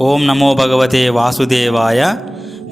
ఓం నమో భగవతే వాసుదేవాయ.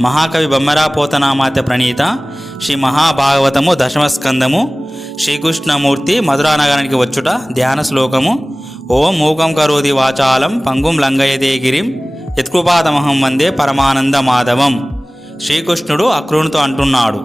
మహాకవి బొమ్మరాపోతనామాత ప్రణీత. శ్రీ మహాభాగవతము దశమస్కందము. శ్రీకృష్ణమూర్తి మధురానగరానికి వచ్చుట ధ్యాన శ్లోకము. ఓం మూకం కరోతి వాచాలం పంగుం లంఘయతే గిరిం. యత్కృపాదమహం వందే పరమానంద మాధవం. శ్రీకృష్ణుడు అక్రూనితో అంటున్నాడు.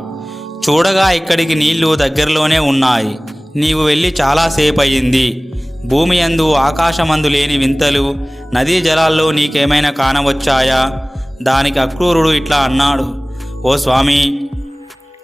చూడగా ఇక్కడికి నీళ్ళు దగ్గరలోనే ఉన్నాయి. నీవు వెళ్ళి చాలాసేపు అయ్యింది భూమి యందు ఆకాశమందు లేని వింతలు నదీ జలాల్లో నీకేమైనా కానవచ్చాయా? దానికి అక్రూరుడు ఇట్లా అన్నాడు. ఓ స్వామి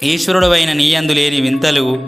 ఈశ్వరుడవైన నీయందు లేని వింతలు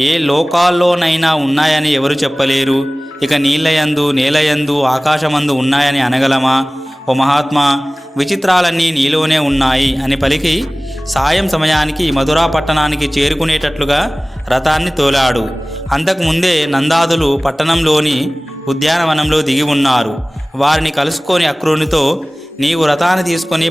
ఏ లోకాల్లోనైనా ఉన్నాయని ఎవరు చెప్పలేరు? ఇక నీళ్ళయందు నేలయందు ఆకాశమందు ఉన్నాయని అనగలమా? ఓ మహాత్మా విచిత్రాలన్నీ నీలోనే ఉన్నాయి అని పలికి సాయం సమయానికి మధురా పట్టణానికి చేరుకునేటట్లుగా రథాన్ని తోలాడు. అంతకుముందే నందాదులు పట్టణంలోని ఉద్యానవనంలో దిగి ఉన్నారు. వారిని కలుసుకొని అక్రూనితో నీవు రథాన్ని తీసుకొని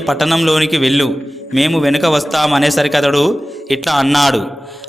పట్టణంలోనికి వెళ్ళు. మేము వెనుక వస్తామనేసరికి అతడు ఇట్లా అన్నాడు.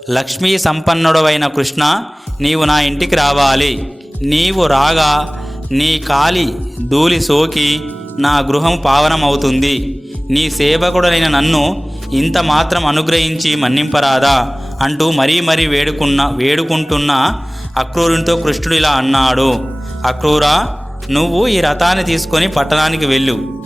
లక్ష్మీ సంపన్నుడవైన కృష్ణ నీవు నా ఇంటికి రావాలి. నీవు రాగా నీ కాలి ధూళి సోకి నా గృహం పావనమవుతుంది. నీ సేవకుడనైన నన్ను ఇంత మాత్రం అనుగ్రహించి మన్నింపరాదా? అంటూ మరీ మరీ వేడుకున్న వేడుకుంటున్న అక్రూరునితో కృష్ణుడు ఇలా అన్నాడు. అక్రూరా నువ్వు ఈ రథాన్ని తీసుకొని పట్టణానికి వెళ్ళు.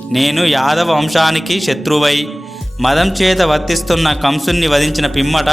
నేను యాదవ వంశానికి శత్రువై. మదం చేత వర్తిస్తున్న కంసుని వధించిన పిమ్మట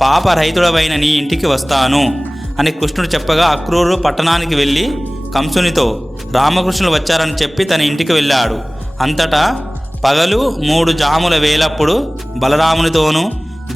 పాపరహితుడవైన నీ ఇంటికి వస్తాను అని కృష్ణుడు చెప్పగా అక్రూరుడు పట్టణానికి వెళ్ళి కంసునితో రామకృష్ణులు వచ్చారని చెప్పి తన ఇంటికి వెళ్ళాడు. అంతటా పగలు మూడు జాముల వేలప్పుడు బలరామునితోనూ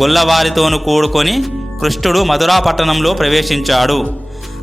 గొల్లవారితోనూ కూడుకొని కృష్ణుడు మధురా పట్టణంలో ప్రవేశించాడు.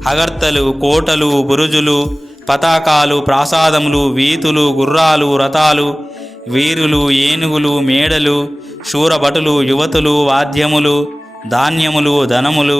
అగర్తలు కోటలు బురుజులు పతాకాలు ప్రాసాదములు వీతులు గుర్రాలు రథాలు వీరులు ఏనుగులు మేడలు శూరభటులు యువతులు వాద్యములు ధాన్యములు ధనములు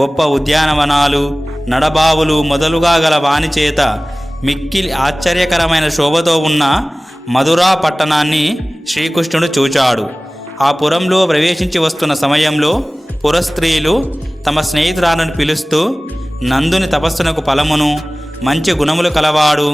గొప్ప ఉద్యానవనాలు నడబావులు మొదలుగా గల వాణిచేత మిక్కిలి ఆశ్చర్యకరమైన శోభతో ఉన్న మధురా పట్టణాన్ని శ్రీకృష్ణుడు చూచాడు. ఆ పురంలో ప్రవేశించి వస్తున్న సమయంలో పురస్త్రీలు తమ స్నేహితురాలను పిలుస్తూ నందుని తపస్సునకు ఫలమును మంచి గుణములు కలవాడు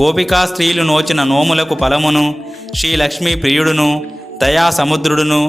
గోపికా స్త్రీలు నోచిన నోములకు ఫలమును శ్రీ లక్ష్మీ ప్రియుడును దయా సముద్రుడును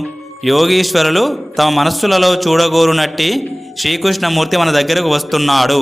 యోగీశ్వరులు తమ మనస్సులలో చూడగోరునట్టి శ్రీకృష్ణమూర్తి మన దగ్గరకు వస్తున్నాడు.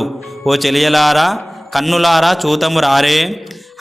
ఓ చెలియలారా కన్నులారా చూతము రారే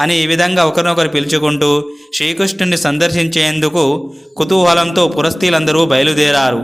అని ఈ విధంగా ఒకరినొకరు పిలుచుకుంటూ శ్రీకృష్ణుని సందర్శించేందుకు కుతూహలంతో పురస్థీలందరూ బయలుదేరారు.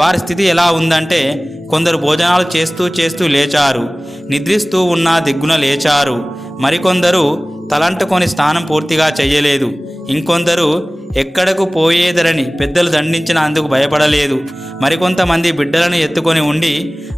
వారి స్థితి ఎలా ఉందంటే కొందరు భోజనాలు చేస్తూ చేస్తూ లేచారు. నిద్రిస్తూ ఉన్న దిగ్గున లేచారు. మరికొందరు తలంటుకొని స్నానం పూర్తిగా చెయ్యలేదు. ఇంకొందరు ఎక్కడకు పోయేదరని పెద్దలు దండించిన అందుకు భయపడలేదు. మరికొంతమంది బిడ్డలను ఎత్తుకొని ఉండి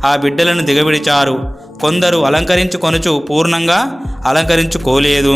ఆ బిడ్డలను దిగబిడిచారు. కొందరు అలంకరించుకొనుచు పూర్ణంగా అలంకరించుకోలేదు.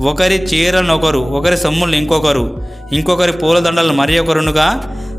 ఒకరి చీరలనొకరు ఒకరి సొమ్ములను ఇంకొకరు ఇంకొకరి పూలదండలు మరి ఒకరునుగా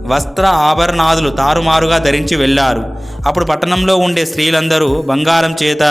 వస్త్ర ఆభరణాదులు తారుమారుగా ధరించి వెళ్ళారు. అప్పుడు పట్టణంలో ఉండే స్త్రీలందరూ బంగారం చేత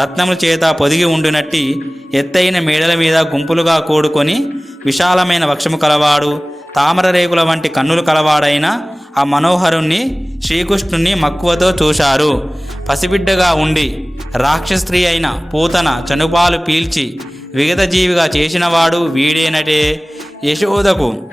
రత్నముల చేత పొదిగి ఉండినట్టి ఎత్తైన మేడల మీద గుంపులుగా కూడుకొని విశాలమైన వక్షము కలవాడు. తామర రేకుల వంటి కన్నులు కలవాడైన ఆ మనోహరుణ్ణి శ్రీకృష్ణుణ్ణి మక్కువతో చూశారు. పసిబిడ్డగా ఉండి రాక్షస్త్రీ అయిన పూతన చనుపాలు పీల్చి విగతజీవిగా చేసినవాడు వీడేనటే. యశోదకు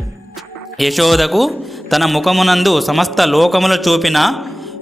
యశోదకు తన ముఖమునందు సమస్త లోకములు చూపిన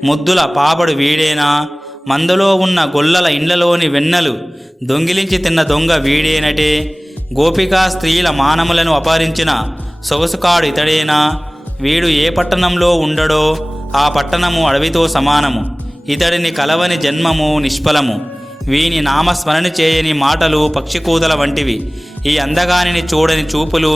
ముద్దుల పాపడు వీడేనా? మందులో ఉన్న గొల్లల ఇండ్లలోని వెన్నెలు దొంగిలించి తిన్న దొంగ వీడేనటే. గోపికా స్త్రీల మానములను అపహరించిన సొగసుకాడు ఇతడేనా? వీడు ఏ పట్టణంలో ఉండడో ఆ పట్టణము అడవితో సమానము. ఇతడిని కలవని జన్మము నిష్ఫలము. వీని నామస్మరణ చేయని మాటలు పక్షికూదల వంటివి. ఈ అందగానిని చూడని చూపులు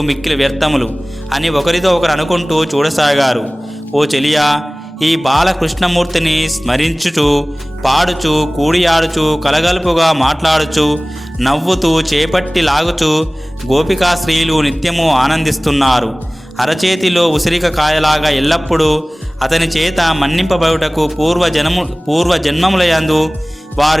మిక్కిలి వ్యర్థములు. అని ఒకరితో ఒకరు అనుకుంటూ చూడసాగారు. ఓ చెలియా ఈ బాలకృష్ణమూర్తిని స్మరించుచు పాడుచు కూడియాడుచు కలగలుపుగా మాట్లాడుచు నవ్వుతూ చేపట్టి లాగుచు గోపికా స్త్రీలు నిత్యము ఆనందిస్తున్నారు. అరచేతిలో ఉసిరిక కాయలాగా ఎల్లప్పుడూ అతని చేత మన్నింపబడుటకు పూర్వజనము పూర్వజన్మములయందు వారు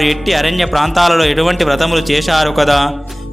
ఎట్టి అరణ్య ప్రాంతాలలో ఎటువంటి వ్రతములు చేశారు కదా?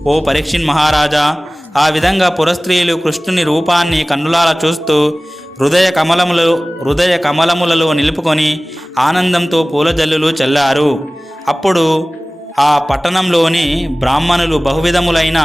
ఓ పరీక్షిన్ మహారాజా ఆ విధంగా పురస్త్రీలు కృష్ణుని రూపాన్ని కన్నులారా చూస్తూ హృదయ కమలములు హృదయ కమలములలో నిలుపుకొని ఆనందంతో పూల జల్లులు చల్లారు. అప్పుడు ఆ పట్టణంలోని బ్రాహ్మణులు బహువిధములైన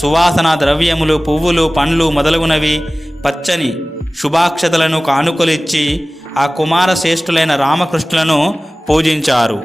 సువాసన ద్రవ్యములు పువ్వులు పండ్లు మొదలగునవి పచ్చని శుభాక్షతలను కానుకలిచ్చి ఆ కుమార శ్రేష్ఠులైన రామకృష్ణులను పూజించారు.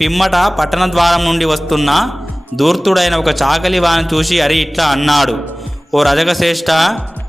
పిమ్మట పట్టణ ద్వారం నుండి వస్తున్న దూర్తుడైన ఒక చాకలి వాని చూసి అరి ఇట్లా అన్నాడు. ఓ రజకశ్రేష్ఠ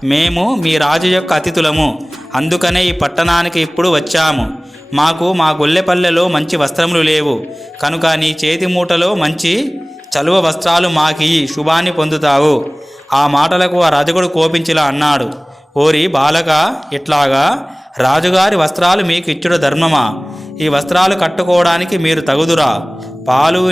మేము మీ రాజు యొక్క అతిథులము. అందుకనే ఈ పట్టణానికి ఇప్పుడు వచ్చాము. మాకు మా గొల్లెపల్లెలో మంచి వస్త్రములు లేవు. కనుక నీ చేతి మూటలో మంచి చలువ వస్త్రాలు మాకియి శుభాన్ని పొందుతావు. ఆ మాటలకు ఆ రజకుడు కోపించిలా అన్నాడు. ఓరి బాలక ఇట్లాగా? రాజుగారి వస్త్రాలు మీకు ఇచ్చుడు ధర్మమా? ఈ వస్త్రాలు కట్టుకోవడానికి మీరు తగుదురా? పాలు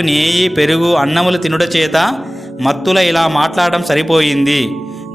నేయి పెరుగు అన్నములు తినుట చేత మత్తుల ఇలా మాట్లాడడం సరిపోయింది.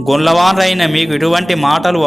గొల్లవారైన మీకు ఇటువంటి మాటలు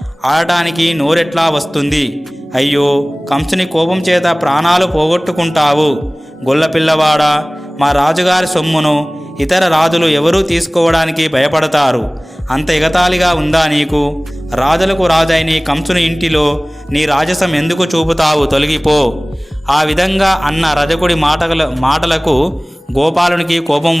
ఆడటానికి నోరెట్లా వస్తుంది? అయ్యో కంసుని కోపం చేత ప్రాణాలు పోగొట్టుకుంటావు. గొల్ల పిల్లవాడా మా రాజుగారి సొమ్మును ఇతర రాజులు ఎవరూ తీసుకోవడానికి భయపడతారు. అంత ఎగతాళిగా ఉందా నీకు? రాజులకు రాజైన కంసుని ఇంటిలో నీ రాజసం ఎందుకు చూపుతావు? తొలగిపో. ఆ విధంగా అన్న రజకుడి మాటల మాటలకు గోపాలునికి కోపం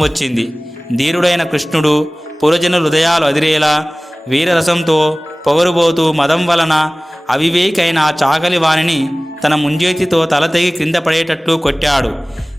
వచ్చింది. ధీరుడైన కృష్ణుడు పురజన హృదయాలు అదిరేలా వీరరసంతో పొగరుబోతూ మదం వలన అవివేకైన ఆ చాకలి వాణిని తన ముంజేతితో తల తెగి క్రింద పడేటట్లు కొట్టాడు.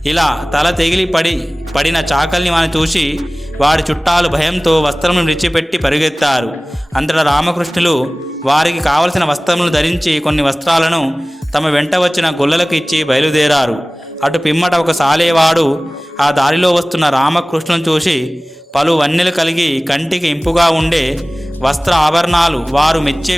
ఇలా తల తెగిలి పడి పడిన చాకల్ని వాని చూసి వాడి చుట్టాలు భయంతో వస్త్రములను విడిచిపెట్టి పరుగెత్తారు. అంతటా రామకృష్ణులు వారికి కావలసిన వస్త్రములు ధరించి కొన్ని వస్త్రాలను తమ వెంట వచ్చిన గొల్లలకు ఇచ్చి బయలుదేరారు. అటు పిమ్మట ఒక సాలేవాడు ఆ దారిలో వస్తున్న రామకృష్ణులను చూసి పలు వన్నెలు కలిగి కంటికి ఇంపుగా ఉండే వస్త్ర ఆభరణాలు వారు మెచ్చే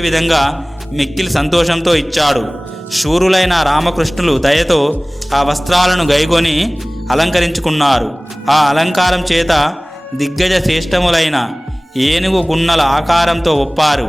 విధంగా మిక్కిలి సంతోషంతో ఇచ్చాడు. శూరులైన రామకృష్ణులు దయతో ఆ వస్త్రాలను గైగొని అలంకరించుకున్నారు. ఆ అలంకారం చేత దిగ్గజ శ్రేష్టములైన ఏనుగు గున్నల ఆకారంతో ఒప్పారు.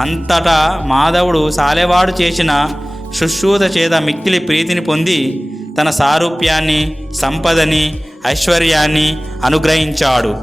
అంతటా మాధవుడు సాలెవాడు చేసిన శుశ్రూత చేత మిక్కిలి ప్రీతిని పొంది తన సారూప్యాన్ని సంపదని ఐశ్వర్యాన్ని అనుగ్రహించాడు.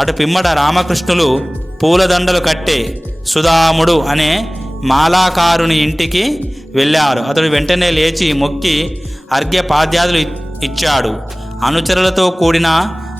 అటు పిమ్మట రామకృష్ణులు పూలదండలు కట్టే సుధాముడు అనే మాలాకారుని ఇంటికి వెళ్ళారు. అతడు వెంటనే లేచి మొక్కి అర్ఘ్యపాద్యాదులు ఇ- ఇచ్చాడు. అనుచరులతో కూడిన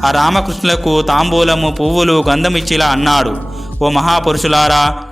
ఆ రామకృష్ణులకు తాంబూలము పువ్వులు గంధం ఇచ్చిలా అన్నాడు. ఓ మహాపురుషులారా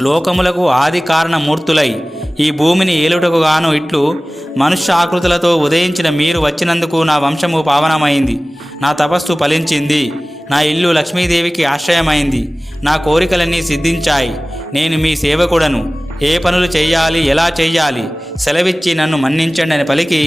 లోకములకు ఆది కారణమూర్తులై ఈ భూమిని ఏలుటకు గాను ఇట్లు మనుష్య ఆకృతులతో ఉదయించిన మీరు వచ్చినందుకు నా వంశము పావనమైంది. నా తపస్సు ఫలించింది. నా ఇల్లు లక్ష్మీదేవికి ఆశ్రయమైంది. నా కోరికలన్నీ సిద్ధించాయి. నేను మీ సేవకుడను. ఏ పనులు చేయాలి ఎలా చేయాలి? సెలవిచ్చి నన్ను మన్నించండి అని పలికి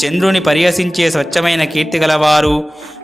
చంద్రుని పర్యసించే స్వచ్ఛమైన కీర్తి గలవారు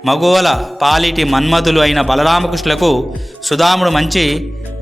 మగోల పాలిటి మన్మధులు అయిన బలరామకృష్ణులకు సుధాముడు మంచి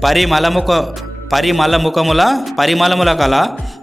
పరిమళముఖ పరిమళముఖముల పరిమళముల కల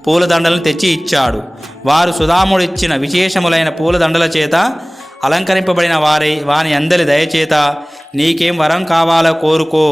పూలదండలను తెచ్చి ఇచ్చాడు. వారు సుధాముడు ఇచ్చిన విశేషములైన పూలదండల చేత అలంకరింపబడిన వారై వాని అందరి దయచేత నీకేం వరం కావాలో కోరుకో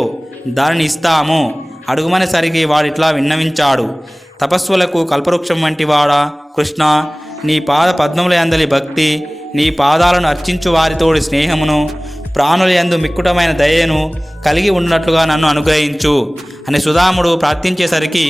దానిని ఇస్తాము. అడుగుమనేసరికి వాడిట్లా విన్నవించాడు. తపస్సులకు కల్పవృక్షం వంటి వాడా కృష్ణ నీ పాద పద్మముల అందలి భక్తి నీ పాదాలను అర్చించు వారితోడి స్నేహమును ప్రాణుల యందు మిక్కుటమైన దయను కలిగి ఉన్నట్లుగా నన్ను అనుగ్రహించు అని సుధాముడు ప్రార్థించేసరికి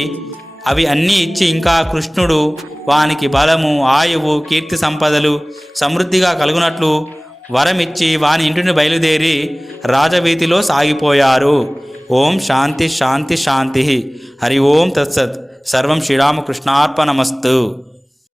అవి అన్నీ ఇచ్చి ఇంకా కృష్ణుడు వానికి బలము ఆయువు కీర్తి సంపదలు సమృద్ధిగా కలుగునట్లు వరమిచ్చి వాని ఇంటిని బయలుదేరి రాజవీధిలో సాగిపోయారు. ఓం శాంతి శాంతి శాంతి. హరి ఓం తత్సత్. సర్వం శ్రీరామకృష్ణార్పణమస్తు.